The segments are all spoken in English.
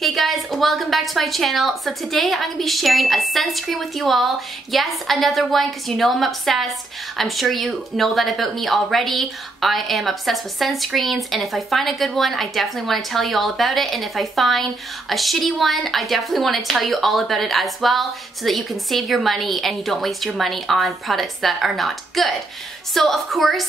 Hey guys, welcome back to my channel. So today I'm going to be sharing a sunscreen with you all. Yes, another one because you know I'm obsessed. I'm sure you know that about me already. I am obsessed with sunscreens and if I find a good one, I definitely want to tell you all about it. And if I find a shitty one, I definitely want to tell you all about it as well so that you can save your money and you don't waste your money on products that are not good. So of course,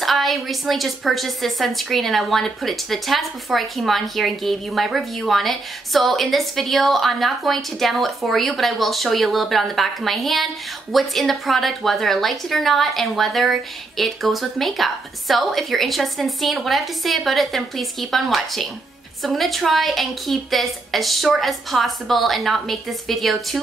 I recently just purchased this sunscreen and I wanted to put it to the test before I came on here and gave you my review on it. So in this video, I'm not going to demo it for you, but I will show you a little bit on the back of my hand what's in the product, whether I liked it or not, and whether it goes with makeup. So if you're interested in seeing what I have to say about it, then please keep on watching. So I'm going to try and keep this as short as possible and not make this video too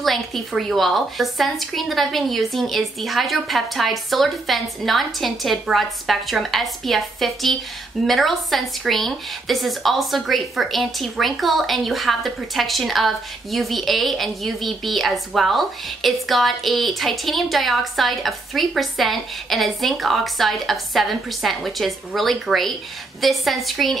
lengthy for you all. The sunscreen that I've been using is the Hydropeptide Solar Defense Non-Tinted Broad Spectrum SPF 50 Mineral Sunscreen. This is also great for anti-wrinkle and you have the protection of UVA and UVB as well. It's got a titanium dioxide of 3% and a zinc oxide of 7% which is really great. This sunscreen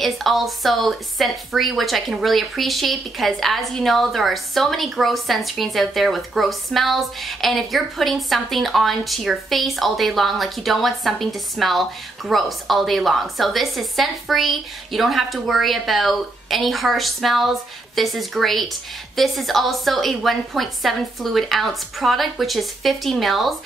is also scent free, which I can really appreciate because as you know, there are so many gross sunscreens out there with gross smells. And if you're putting something onto your face all day long, like you don't want something to smell gross all day long. So this is scent free. You don't have to worry about any harsh smells. This is great. This is also a 1.7 fluid ounce product, which is 50 mils.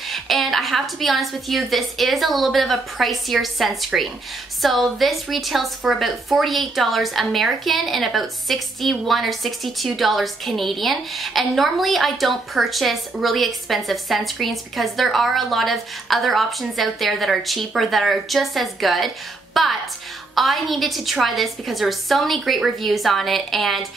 And I have to be honest with you, this is a little bit of a pricier sunscreen. So this retails for about $48 American and about 61 or $62 Canadian. And normally I don't purchase really expensive sunscreens because there are a lot of other options out there that are cheaper that are just as good. But I needed to try this because there were so many great reviews on it and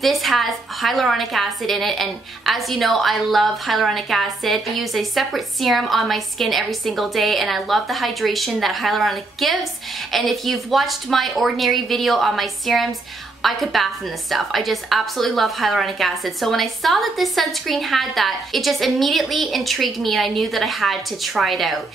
this has hyaluronic acid in it and as you know I love hyaluronic acid. I use a separate serum on my skin every single day and I love the hydration that hyaluronic gives and if you've watched my ordinary video on my serums I could bath in this stuff. I just absolutely love hyaluronic acid. So when I saw that this sunscreen had that, it just immediately intrigued me and I knew that I had to try it out.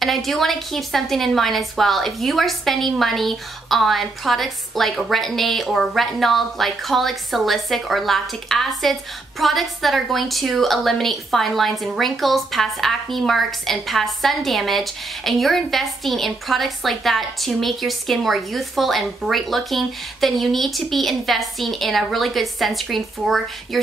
And I do want to keep something in mind as well. If you are spending money on products like retin-A or retinol, glycolic, salicylic, or lactic acids, products that are going to eliminate fine lines and wrinkles, past acne marks, and past sun damage, and you're investing in products like that to make your skin more youthful and bright looking, then you need to be investing in a really good sunscreen for your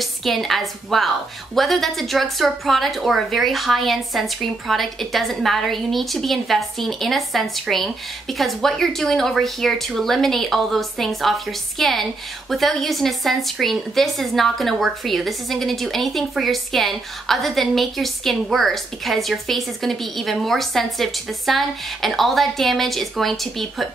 skin as well. Whether that's a drugstore product or a very high-end sunscreen product, it doesn't matter. You need to be investing in a sunscreen because what you're doing over here to eliminate all those things off your skin, without using a sunscreen, this is not gonna work for you. This isn't gonna do anything for your skin other than make your skin worse because your face is gonna be even more sensitive to the sun and all that damage is going to be put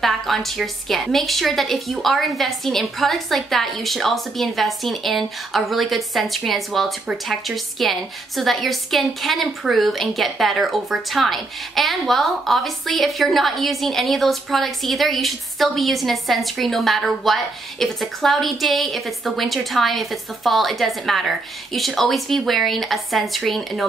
back onto your skin. Make sure that if you are investing in products like that, you should also be investing in a really good sunscreen as well to protect your skin so that your skin can improve and get better over time. And well, obviously if you're not using any of those products either, you should still be using a sunscreen no matter what. If it's a cloudy day, if it's the winter time, if it's the fall, it doesn't matter. You should always be wearing a sunscreen no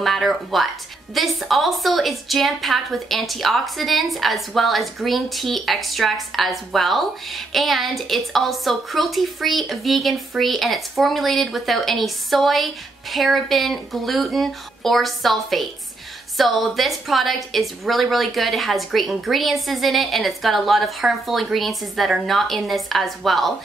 matter what. This also is jam-packed with antioxidants as well as green tea extracts as well. And it's also cruelty-free, vegan-free, and it's formulated without any soy, paraben, gluten, or sulfates. So this product is really, really good. It has great ingredients in it and it's got a lot of harmful ingredients that are not in this as well.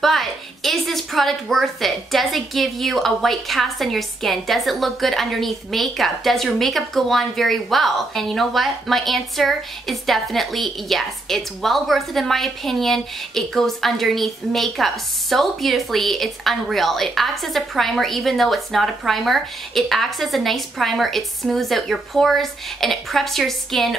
But is this product worth it? Does it give you a white cast on your skin? Does it look good underneath makeup? Does your makeup go on very well? And you know what? My answer is definitely yes. It's well worth it in my opinion. It goes underneath makeup so beautifully. It's unreal. It acts as a primer even though it's not a primer. It acts as a nice primer. It smooths out your pores and it preps your skin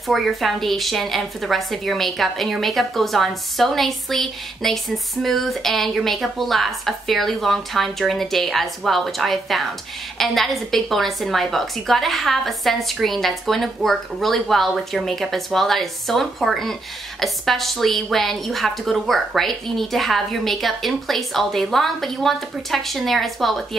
for your foundation and for the rest of your makeup and your makeup goes on so nicely, nice and smooth and your makeup will last a fairly long time during the day as well, which I have found. And that is a big bonus in my books. You gotta have a sunscreen that's going to work really well with your makeup as well. That is so important, especially when you have to go to work, right? You need to have your makeup in place all day long, but you want the protection there as well with the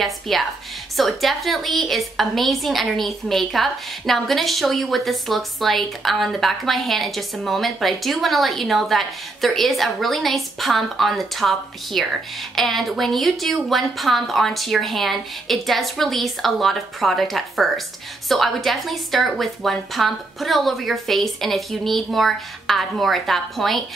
SPF. So it definitely is amazing underneath makeup. Now I'm gonna show you what this looks like on the back of my hand in just a moment, but I do want to let you know that there is a really nice pump on the top here. And when you do one pump onto your hand, it does release a lot of product at first. So I would definitely start with one pump, put it all over your face, and if you need more, add more at that point,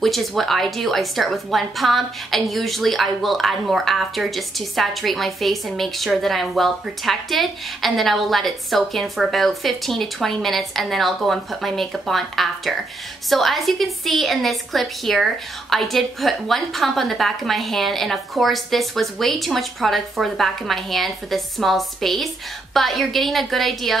which is what I do. I start with one pump, and usually I will add more after just to saturate my face and make sure that I'm well protected. And then I will let it soak in for about 15 to 20 minutes, and then I'll go and put my makeup on after. So as you can see in this clip here, I did put one pump on the back of my hand, and of course this was way too much product for the back of my hand for this small space, but you're getting a good idea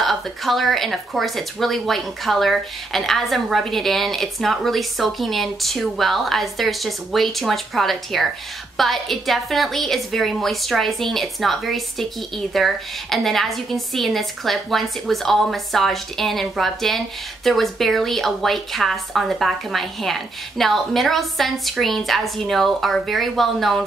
of the color, and of course it's really white in color, and as I'm rubbing it in, it's not really soaking in too well as there's just way too much product here. But it definitely is very moisturizing. It's not very sticky either. And then as you can see in this clip, once it was all massaged in and rubbed in, there was barely a white cast on the back of my hand. Now, mineral sunscreens, as you know, are very well known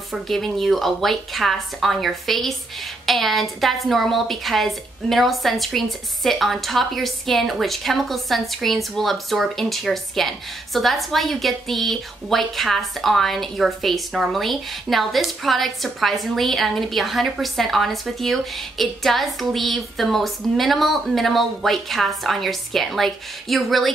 for giving you a white cast on your face and that's normal because mineral sunscreens sit on top of your skin which chemical sunscreens will absorb into your skin. So that's why you get the white cast on your face normally. Now this product surprisingly, and I'm going to be 100% honest with you, it does leave the most minimal, minimal white cast on your skin. Like you really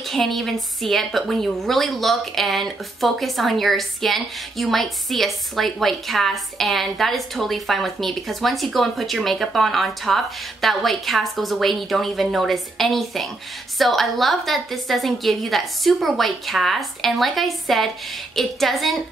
can't even see it, but when you really look and focus on your skin, you might see a slight white cast and that is totally fine with me because once you go and put put your makeup on on top, that white cast goes away and you don't even notice anything. So I love that this doesn't give you that super white cast. And like I said, it doesn't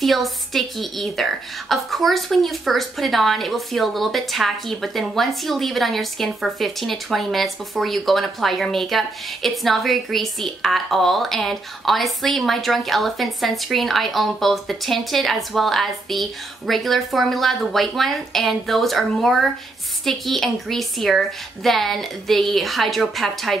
feel sticky either. Of course, when you first put it on, it will feel a little bit tacky, but then once you leave it on your skin for 15 to 20 minutes before you go and apply your makeup, it's not very greasy at all. And honestly, my Drunk Elephant sunscreen, I own both the tinted as well as the regular formula, the white one, and those are more sticky and greasier than the hydropeptide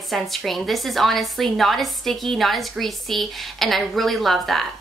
sunscreen. This is honestly not as sticky, not as greasy, and I really love that.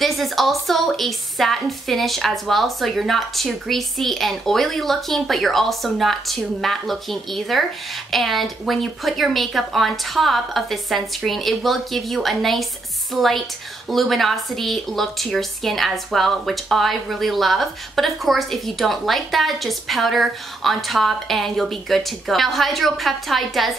This is also a satin finish as well, so you're not too greasy and oily looking, but you're also not too matte looking either. And when you put your makeup on top of this sunscreen, it will give you a nice slight luminosity look to your skin as well, which I really love. But of course, if you don't like that, just powder on top and you'll be good to go. Now, Hydropeptide does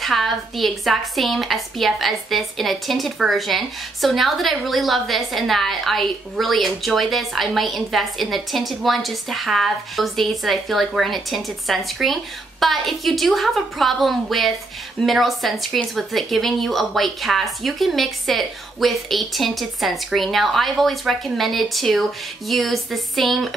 have the exact same SPF as this in a tinted version. So now that I really love this and that I really enjoy this, I might invest in the tinted one just to have those days that I feel like wearing a tinted sunscreen. But if you do have a problem with mineral sunscreens with it giving you a white cast, you can mix it with a tinted sunscreen. Now, I've always recommended to use the same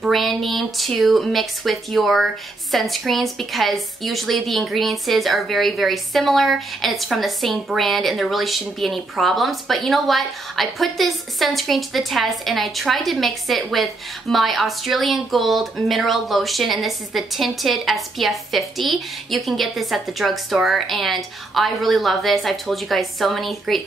brand name to mix with your sunscreens because usually the ingredients are very, very similar and it's from the same brand and there really shouldn't be any problems. But you know what? I put this sunscreen to the test and I tried to mix it with my Australian Gold Mineral Lotion and this is the tinted SPF 50. You can get this at the drugstore and I really love this. I've told you guys so many great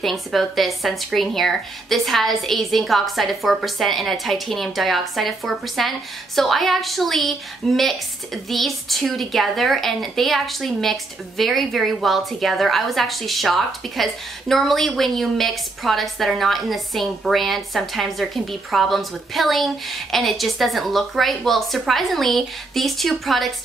things about this sunscreen here. This has a zinc oxide of 4% and a titanium dioxide of 4%. So I actually mixed these two together and they actually mixed very, very well together. I was actually shocked because normally when you mix products that are not in the same brand, sometimes there can be problems with pilling and it just doesn't look right. Well, surprisingly, these two products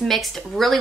mixed really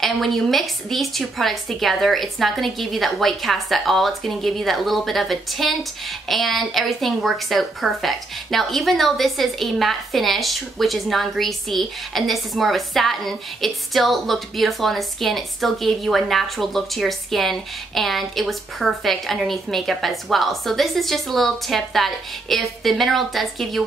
and when you mix these two products together, it's not gonna give you that white cast at all. It's gonna give you that little bit of a tint and everything works out perfect. Now, even though this is a matte finish, which is non-greasy, and this is more of a satin, it still looked beautiful on the skin. It still gave you a natural look to your skin and it was perfect underneath makeup as well. So this is just a little tip that if the mineral does give you a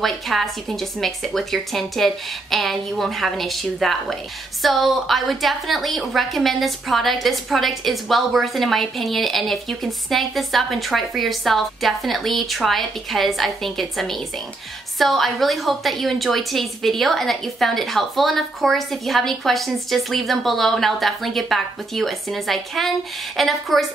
white cast, you can just mix it with your tinted and you won't have an issue that way. So I would definitely definitely recommend this product. This product is well worth it in my opinion and if you can snag this up and try it for yourself, definitely try it because I think it's amazing. So I really hope that you enjoyed today's video and that you found it helpful. And of course, if you have any questions, just leave them below and I'll definitely get back with you as soon as I can. And of course,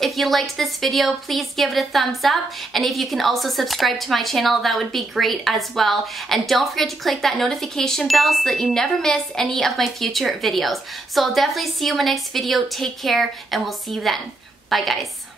if you liked this video, please give it a thumbs up. And if you can also subscribe to my channel, that would be great as well. And don't forget to click that notification bell so that you never miss any of my future videos. So I'll definitely see you in my next video. Take care and we'll see you then. Bye guys.